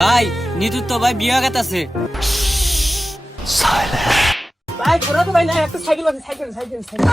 ভাই নিতুর তো ভাই বিয়ে গেতাছে ভাই ঘোরা তো ভাই না একটা সাইকেল আছে সাইকেল সাইকেল সাইকেল।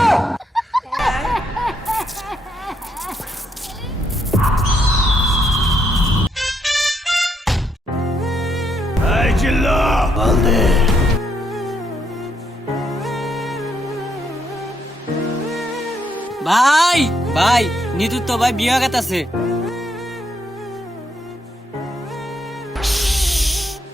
ভাই ভাই নিতুর তো ভাই বিয়ে গেতাছে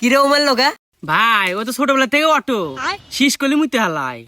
কিরে ওমার লোকা ভাই ও তো ছোটবেলা থেকে অটো। শীষ করলে মুইতে হালাই।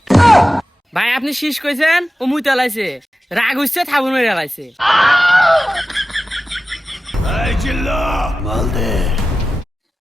ভাই আপনি শীষ কইছেন? ও মুইতে হালাইছে। রাগ হইছে থাবুন মেরে হালাইছে।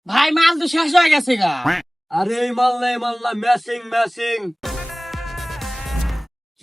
ভাই মাল তো শেষ হয়ে গেছে গা। আরে এই মাল নাই মাল না ম্যাচিং ম্যাচিং।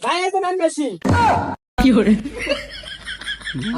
ভাই এই তো নাম বেশি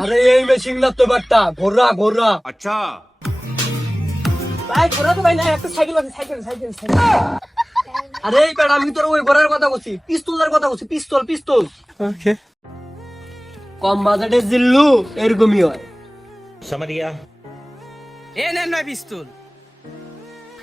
আরে এই মেশিন না তো বাট্টা ঘোরা ঘোরা। ভাই ঘোরা তো ভাই না একটা সাইকেল আছে সাইকেল সাইকেল সাইকেল। আরে এই বেটা আমি তোর ওই ঘোরার কথা বলছি পিস্তলের কথা বলছি পিস্তল পিস্তল। কম বাজেটে জিল্লু এরকমই হয়। এ নেন ভাই পিস্তল।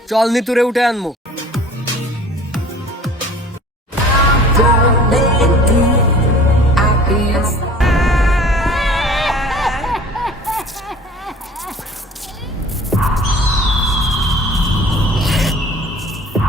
চল নি তোরে উঠে আনমু।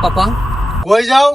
পাপা। কই যাও?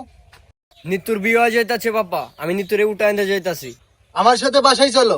নিতুর বিয়ে যাইতাছে পাপা। আমি নিতুরে উঠে আনতে যাইতাছি। আমার সাথে বাসায় চলো।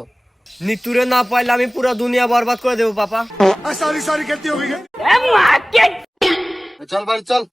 নিতুরে না পাইলে আমি পুরো দুনিয়া বরবাদ করে দেবো পাপা। চল বাড়ি চল।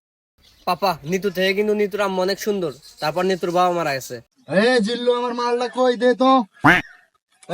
পাপা নিতু থেকে কিন্তু নিতুর আম্মা অনেক সুন্দর। তারপর নিতুর বাবা মারা গেছে। এ জিল্লু আমার মালটা কই দে তো?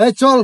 এই চল।